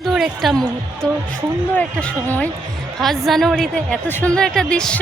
সুন্দর একটা মুহূর্ত, সুন্দর একটা সময়। ফার্স্ট জানুয়ারিতে এত সুন্দর একটা দৃশ্য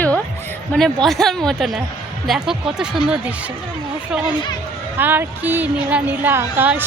মানে বলার মতো না। দেখো কত সুন্দর দৃশ্য। মৌসুম, আর কি নীলা নীলা আকাশ,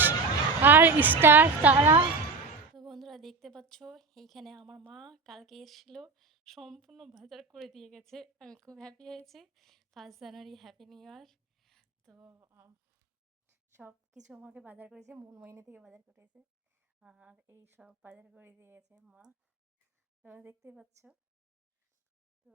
আর স্টার, তারা। বন্ধুরা দেখতে পাচ্ছ, এইখানে আমার মা কালকে এসেছিল। সম্পূর্ণ বাজার করে দিয়ে গেছে। আমি খুব হ্যাপি হয়েছি। First January happy new year তো সব কিছু আমাকে বাজার করেছে। মনময়নি থেকে বাজার করেছে। আর এই সব বাজার করে দিয়েছে মা। তোমরা দেখতেই পাচ্ছ। তো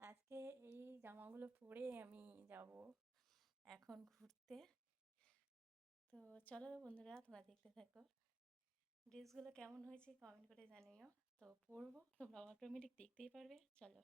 আজকে এই জামাগুলো পরে আমি যাব এখন ঘুরতে। তো চলো বন্ধুরা, তোমরা দেখতে থাকো। ড্রেসগুলো কেমন হয়েছে কমেন্ট করে জানিও। তো পরবো, তোমরা অটোমেটিক দেখতেই পারবে। চলো।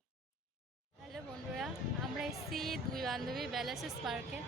হ্যালো বন্ধুরা, আমরা এসেছি দুই বান্ধবী ব্যালাসেস পার্কে।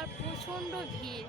আর প্রচণ্ড ভিড়।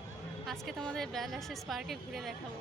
আজকে তোমাদের ব্যালাসেস পার্কে ঘুরে দেখাবো।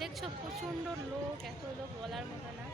দেখছ, প্রচণ্ড লোক, এত লোক বলার মতো না।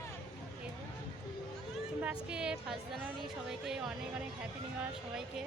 তোমরা আজকে ফার্স্ট জানুয়ারি সবাইকে অনেক অনেক হ্যাপি নিউ ইয়ার সবাইকে।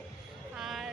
আর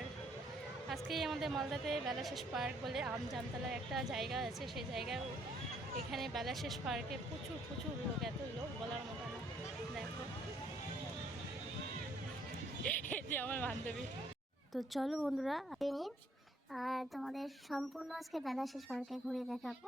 আজকে আমাদের মালদাতে বেলাশেষ পার্ক বলে আমজামতলায় একটা জায়গা আছে। সেই জায়গায় এখানে বেলাশেষ পার্কে প্রচুর প্রচুর লোক, এত লোক বলার মতো না। দেখো। আমার বান্ধবী। তো চলো বন্ধুরা আর তোমাদের সম্পূর্ণ আজকে বেলা শেষ পার্কে ঘুরে দেখাবো।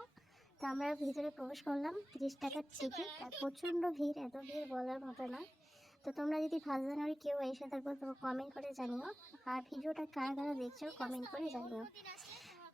তো আমরা ভিতরে প্রবেশ করলাম, তিরিশ টাকার টিকিট আর প্রচণ্ড ভিড়, এত ভিড় বলার মতো না। তো তোমরা যদি ফার্স্ট জানুয়ারি কেউ এসে থাকো, তো কমেন্ট করে জানিও। আর ভিডিওটা কারা কারা দেখছ কমেন্ট করে জানিও।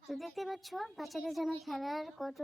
তো দেখতে পাচ্ছ, বাচ্চাদের জন্য খেলার কত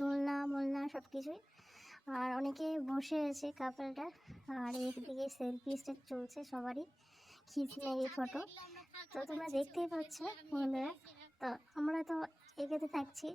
দোলনা, মোলনা সব কিছুই আর অনেকে বসে আছে কাপলটা আর একদিকে সেলফি স্টেজ চলছে সবারই। খিচমেরি ফটো তো তোমরা দেখতেই পাচ্ছ বন্ধুরা, তো আমরা তো এগোতে থাকছি,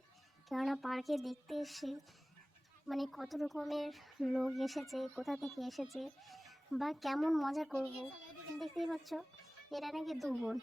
কেননা পার্কে দেখতে এসে মানে কত রকমের লোক এসেছে, কোথা থেকে এসেছে, বা কেমন মজা করব, দেখতেই পাচ্ছ, এরা নাকি দু বোন।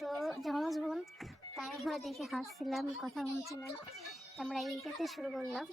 তো জমজ বোন, তাই আমরা দেখে হাসছিলাম, কথা বলছিলাম। আমরা এগোতে শুরু করলাম।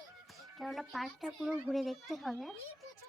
কেননা পার্কটা পুরো ঘুরে দেখতে হবে।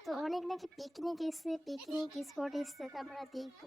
তো অনেক নাকি পিকনিক এসছে পিকনিক স্পট এসছে, তো আমরা দেখব।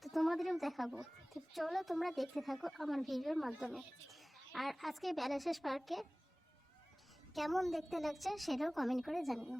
তো তোমাদেরও দেখাবো। তো চলো তোমরা দেখতে থাকো আমার ভিডিওর মাধ্যমে। আর আজকে বেলাশেষ পার্কে কেমন দেখতে লাগছে সেটাও কমেন্ট করে জানিও।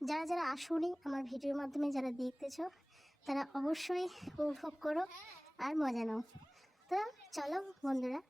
যারা যারা আসুনি আমার ভিডিওর মাধ্যমে যারা দেখতেছ, তারা অবশ্যই উপভোগ করো আর মজা নাও। তো চলো বন্ধুরা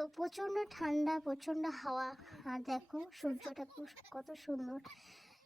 তো প্রচণ্ড ঠান্ডা, প্রচণ্ড হাওয়া। আর দেখো, সূর্যটা কত সুন্দর।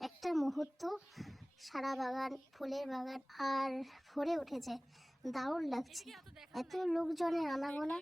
একটা মুহূর্ত, সারা বাগান, ফুলের বাগান, আর ভরে উঠেছে। দারুণ লাগছে। এত লোকজনের আনাগোনা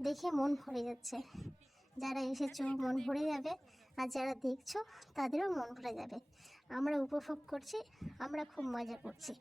দেখে মন ভরে যাচ্ছে। যারা এসেছ, মন ভরে যাবে। আর যারা দেখছ, তাদেরও মন ভরে যাবে। আমরা উপভোগ করছি, আমরা খুব মজা করছি।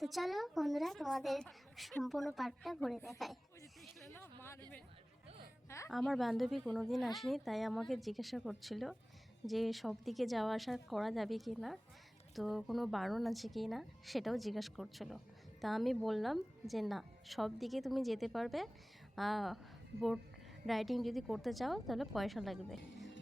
তো চলো বন্ধুরা, তোমাদের সম্পূর্ণ পার্কটা ঘুরে দেখায় আমার বান্ধবী কোনো দিন আসেনি তাই আমাকে জিজ্ঞাসা করছিল যে সব দিকে যাওয়া আসা করা যাবে কি না তো কোনো বারণ আছে কি না সেটাও জিজ্ঞাসা করছিল। তা আমি বললাম যে না সব দিকে তুমি যেতে পারবে বোট রাইডিং যদি করতে চাও তাহলে পয়সা লাগবে।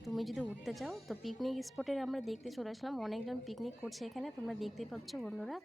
তুমি যদি উঠতে চাও, তো পিকনিক স্পটের আমরা দেখতে চলে আসলাম। অনেকজন পিকনিক করছে এখানে, তোমরা দেখতে পাচ্ছ বন্ধুরা।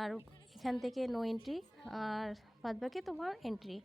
আর এখান থেকে নো এন্ট্রি আর বাদবাকি তোমার এন্ট্রি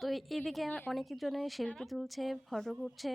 তো এদিকে অনেকজনে সেলফি তুলছে ফটো করছে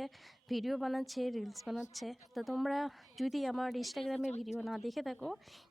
ভিডিও বানাচ্ছে রিলস বানাচ্ছে। তো তোমরা যদি আমার ইনস্টাগ্রামে ভিডিও না দেখে থাকো,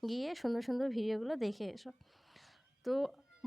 গিয়ে সুন্দর সুন্দর ভিডিওগুলো দেখে এসো। তো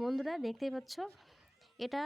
বন্ধুরা দেখতেই পাচ্ছ, এটা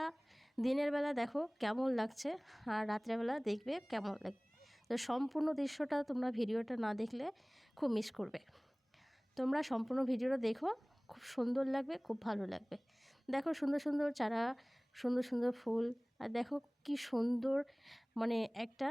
দিনের বেলা দেখো কেমন লাগছে, আর রাত্রেবেলা দেখবে কেমন লাগবে তো সম্পূর্ণ দৃশ্যটা তোমরা ভিডিওটা না দেখলে খুব মিস করবে। তোমরা সম্পূর্ণ ভিডিওটা দেখো, খুব সুন্দর লাগবে, খুব ভালো লাগবে। দেখো সুন্দর সুন্দর চারা, সুন্দর সুন্দর ফুল, আর দেখো কি সুন্দর মানে একটা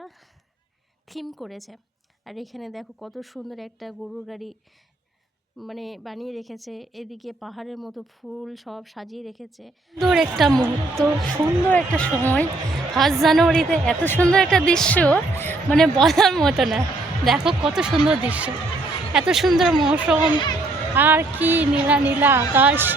থিম করেছে। আর এখানে দেখো কত সুন্দর একটা গরুর গাড়ি মানে বানিয়ে রেখেছে, এদিকে পাহাড়ের মতো ফুল সব সাজিয়ে রেখেছে। সুন্দর একটা মুহূর্ত, সুন্দর একটা সময়। ফার্স্ট জানুয়ারিতে এত সুন্দর একটা দৃশ্য মানে বলার মতো না। দেখো কত সুন্দর দৃশ্য। এত সুন্দর মৌসুম, আর কি নীলা নীলা আকাশ,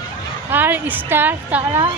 আর স্টার, তারা।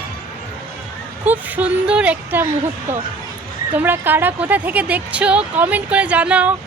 খুব সুন্দর একটা মুহূর্ত। তোমরা কারা কোথা থেকে দেখছ কমেন্ট করে জানাও।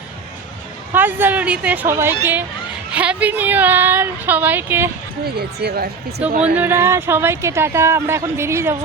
ফার্স্ট জানুয়ারিতে সবাইকে। হ্যাপি নিউ ইয়ার সবাইকে। হয়ে গেছে এবার কিছু তো বন্ধুরা সবাইকে টাটা আমরা এখন বেরিয়ে যাব।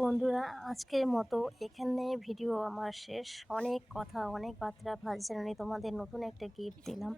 বন্ধুরা আজকের মতো এখানে ভিডিও আমার শেষ। অনেক কথা অনেক বার্তা ভাজ জানানি তোমাদের নতুন একটা গিফট দিলাম।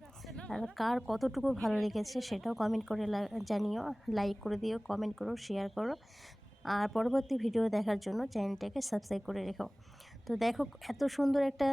আর কার কতটুকু ভালো লেগেছে সেটাও কমেন্ট করে জানিও। লাইক করে দিও কমেন্ট করো শেয়ার করো। আর পরবর্তী ভিডিও দেখার জন্য চ্যানেলটাকে সাবস্ক্রাইব করে রেখো। তো দেখো এত সুন্দর একটা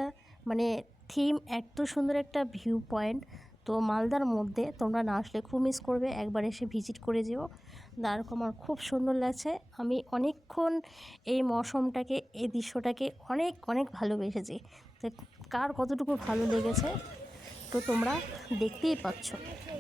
মানে থিম এত সুন্দর একটা ভিউ পয়েন্ট তো মালদার মধ্যে তোমরা না আসলে খুব মিস করবে। একবার এসে ভিজিট করে যেও। দাঁড় আমার খুব সুন্দর লাগছে। আমি অনেকক্ষণ এই মৌসমটাকে, এই দৃশ্যটাকে অনেক অনেক ভালোবেসেছি। তো কার কতটুকু ভালো লেগেছে, তো তোমরা দেখতেই পাচ্ছ।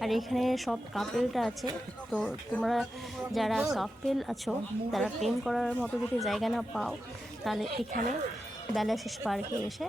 আর এখানে সব কাপেলটা আছে। তো তোমরা যারা কাপেল আছো, তারা প্রেম করার মতো যদি জায়গা না পাও, তাহলে এখানে বেলাশিস পার্কে এসে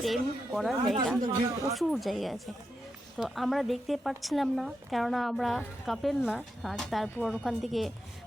প্রেম করার জায়গা, প্রচুর জায়গা আছে। তো আমরা দেখতে পাচ্ছিলাম না, কেননা আমরা কাপেল না, আর তারপর ওখান থেকে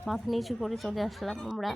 মাথা নিচু করে চলে আসলাম আমরা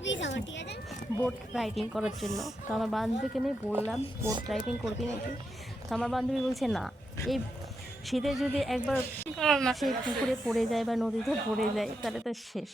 বোট রাইডিং করার জন্য। তো আমার বান্ধবীকে আমি বললাম বোট রাইডিং করবি নাকি? তো আমার বান্ধবী বলছে, না, এই শীতে যদি একবার সেই পুকুরে পড়ে যায় বা নদীতে পড়ে যায়, তাহলে তো শেষ।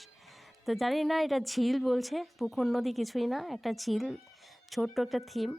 তো জানি না, এটা ঝিল বলছে, পুকুর নদী কিছুই না, একটা ঝিল, ছোট্ট একটা থিম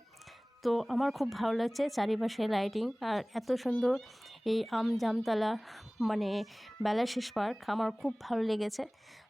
তো আমার খুব ভালো লাগছে চারিপাশে লাইটিং আর এত সুন্দর এই আম জামতলা মানে বেলাশিস পার্ক, আমার খুব ভালো লেগেছে।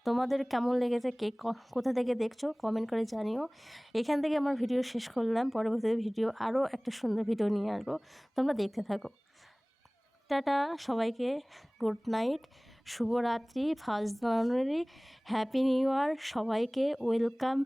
তোমাদের কেমন লেগেছে? কে কোথা থেকে দেখছ? কমেন্ট করে জানিও। এখান থেকে আমার ভিডিও শেষ করলাম। পরবর্তী ভিডিও আরও একটা সুন্দর ভিডিও নিয়ে আসব। তোমরা দেখতে থাকো। টাটা, সবাইকে। Good night. শুভরাত্রি। First January. Happy new year. সবাইকে ওয়েলকাম।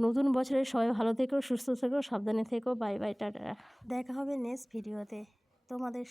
নতুন বছরে সবাই ভালো থেকো, সুস্থ থেকো, সাবধানে থেকো। Bye bye, tata. দেখা হবে নেক্সট ভিডিওতে। তোমাদের